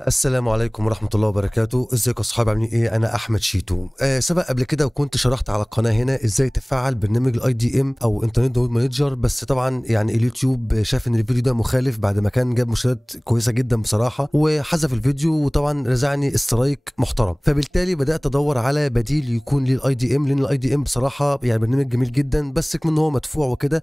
السلام عليكم ورحمة الله وبركاته، ازيكم اصحابي عاملين إيه؟ أنا أحمد شيتو، آه سبق قبل كده وكنت شرحت على القناة هنا إزاي تفعل برنامج ال IDM أو Internet Download Manager بس طبعا يعني اليوتيوب شاف إن الفيديو ده مخالف بعد ما كان جاب مشاهدات كويسة جدا بصراحة وحذف الفيديو وطبعا رزعني strike محترم، فبالتالي بدأت أدور على بديل يكون لل IDM لأن ال IDM بصراحة يعني برنامج جميل جدا بس كمان هو مدفوع وكده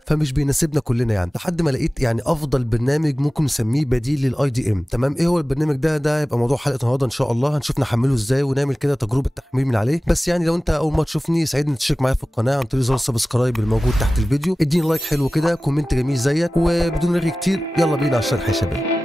فمش بيناسبنا كلنا يعني، لحد ما لقيت يعني أفضل برنامج ممكن نسميه بديل لل IDM، تمام؟ إيه هو البرنامج ده؟ ده هيبقى موضوع حلقة النهارده إن شاء الله. هنشوف نحمله إزاي ونعمل كده تجربة تحميل من عليه. بس يعني لو أنت أول ما تشوفني يسعدني تشترك معايا في القناة عن طريق زر ال subscribe الموجود تحت الفيديو. اديني like حلو كده comment جميل زيك وبدون رغي كتير يلا بينا على الشرح يا شباب.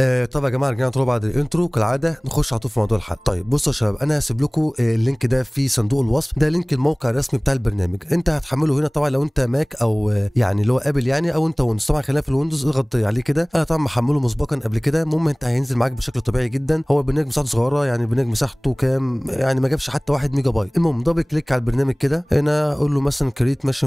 آه طب يا جماعة رجعنا طول بعد ال intro. كالعادة نخش على طول في موضوع الحلقة طيب بصوا يا شباب أنا هسيب لكم آه ال link ده في صندوق الوصف. ده link الموقع الرسمي بتاع البرنامج. انت هتحمله هنا طبعا لو انت Mac أو آه يعني اللي هو Apple يعني أو انت Windows. طبعا خلينا في ال Windows اضغط عليه كده. أنا طبعا محمله مسبقا قبل كده. المهم انت هينزل معاك بشكل طبيعي جدا. هو البرنامج مساحته صغيرة يعني البرنامج مساحته كام؟ يعني ما جابش حتى 1 ميجا بايت. المهم double click على البرنامج كده. هنا أقول له مثلا create ماشي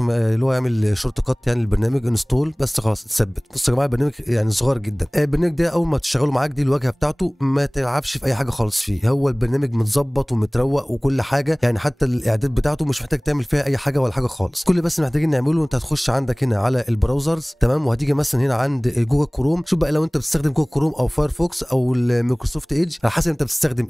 اللي هو يعمل shortcut يعني البرنامج install بس خلاص اتثبت. بص يا جماعة البرنامج يعني صغير جدا. البرنامج ده أول ما تشغله معاك دي الواجهة بتاعته ما تلعبش في أي حاجة خالص فيه. هو البرنامج متظبط ومتروق وكل حاجة يعني حتى الإعداد بتاعته مش محتاج تعمل فيها أي حاجة ولا حاجة خالص. كل بس محتاجين نعمله أنت هتخش عندك هنا على ال browsers تمام؟ وهتيجي مثلا هنا عند Google Chrome. شوف بقى لو أنت بتستخدم Google Chrome أو Firefox أو ال Microsoft Edge على حسب أنت بتستخدم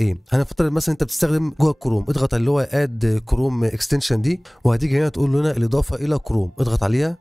إيه. هنفترض مثلا أنت بتستخدم Google Chrome اضغط اللي هو add Chrome extension دي وهتيجي هنا تقول له هنا الاضافه إلى كروم اضغط عليها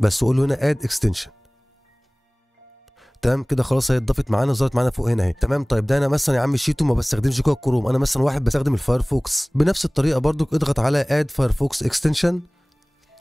بس قول له هنا add extension تمام كده خلاص هي اتضافت معانا ظهرت معانا فوق هنا اهي. تمام طيب ده أنا مثلا يا عم شيتو ما بستخدمش Google Chrome أنا مثلا واحد بستخدم ال Firefox. بنفس الطريقة برضو اضغط على add Firefox extension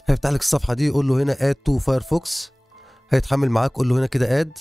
هيفتح لك الصفحة دي قول له هنا add to Firefox. هيتحمل معاك قول له هنا كده add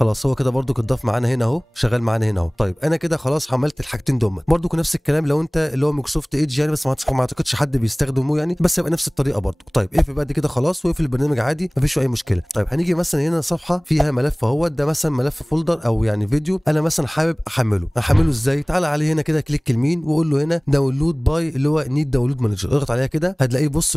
خلاص هو كده برضو اتضاف معانا هنا اهو شغال معانا هنا اهو. طيب أنا كده خلاص عملت الحاجتين دول. برضو نفس الكلام لو أنت اللي هو Microsoft Edge يعني بس ما أعتقدش حد بيستخدمه يعني بس يبقى نفس الطريقة برضو. طيب اقفل بعد كده خلاص واقفل البرنامج عادي مفيش أي مشكلة. طيب هنيجي مثلا هنا صفحة فيها ملف أهو ده مثلا ملف folder أو يعني فيديو أنا مثلا حابب أحمله. احمله إزاي؟ تعالى عليه هنا كده click يمين وقول له هنا download by اللي هو Neat Download Manager اضغط عليها كده هتلاقيه بص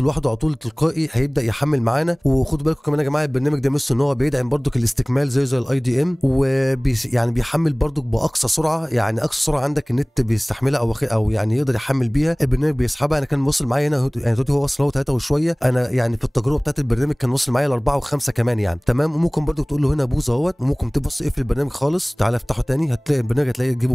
لوحده على طول تلقائي هيبدأ يحمل معانا. وخدوا بالكم كمان يا جماعة البرنامج ده ميزته إن هو بيدعم برضو الاستكمال زي زي ال IDM و بي يعني بيحمل برضك بأقصى سرعة يعني أقصى سرعة عندك النت بيستحملها أو أو يعني يقدر يحمل بيها. البرنامج بيسحبها. أنا كان وصل معايا هنا يعني دلوقتي هو وصل هو 3 وشوية. أنا يعني في التجربة بتاعت البرنامج كان وصل معايا ل 4 و5 كمان يعني. تمام؟ وممكن برضك تقول له هنا pause اهوت وممكن تبص اقفل البرنامج خالص. تعالى افتحه تاني. هتلاقي البرنامج هتلاقيه تجيبه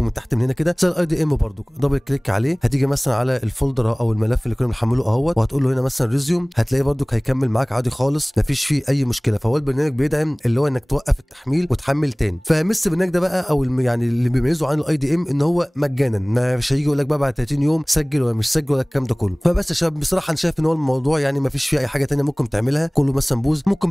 من تحت من هنا كده. زي ال IDM برضك double click عليه. هتيجي مثلا على ال folder أو الملف اللي كنا بنحمله أهوت. وهتقول له هنا مثلا resume هتلاقيه برضك هيكمل معاك عادي خالص. مفيش فيه أي مشكلة. فهو البرنامج بيدعم اللي هو إنك توقف التحميل وتحمل تاني. فبس البرنامج ده بقى أو يعني اللي بيميزه عن ال IDM إن هو مجانا. مش هيجي يقول لك بقى بعد 30 يوم سجل ولا مش سجل ولا الكلام ده كله. فبس يا شباب بصراحة أنا شايف إن هو الموضوع يعني ما فيش فيه أي حاجة ثانية ممكن تعملها. كله مثلا pause. ممكن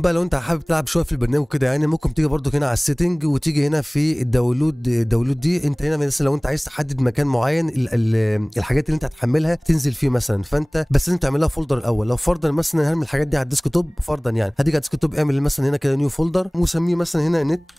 بقى لو أنت حابب تلعب شوية في البرنامج كده يعني ممكن تيجي برضو هنا على ال setting وتيجي هنا في ال download ال download دي. أنت هنا مثلا لو أنت عايز تحدد مكان معين ال ال الحاجات اللي أنت هتحملها تنزل فيه مثلا. فأنت بس لازم تعملها folder الأول. لو فرضا مثلا هرمي الحاجات دي على ال desktop فرضا يعني. هتيجي على ال desktop اعمل مثلا هنا كده new folder وسميه مثلا هنا نت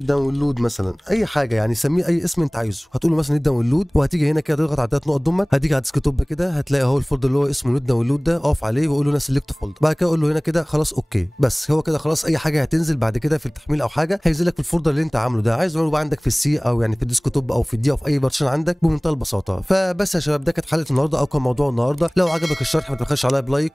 download مثلا أي حاجة يعني سميه أي اسم أنت عايزه. هتقول له مثلا download وهتيجي هنا كده تضغط على ثلاث نقط دمك هتيجي على ال desktop كده هتلاقي أهو ال folder اللي هو اسمه net download ده اقف عليه وقول له هنا select folder. بعد كده قول له هنا كده خلاص OK. بس هو كده خلاص أي حاجة هتنزل بعد كده في التحميل أو حاجة هينزل لك في ال folder اللي أنت عامله ده. عايز تعمله بقى عندك في ال C أو يعني في ال desktop أو في ال D أو في أي version عندك بمنتهى البساطة. فبس يا شباب ده كانت حلقة النهارده أو كان موضوع النهارده. لو عجبك الشرح ما تبخلش عليا ب like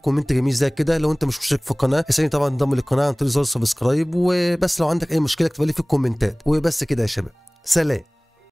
comment جميل زي كده. لو أنت مش مشترك في القناة اسألني طبعا انضم للقناه عن طريق زر subscribe وبس لو عندك أي مشكلة اكتبها لي في الكومنتات وبس كده يا شباب. سلام.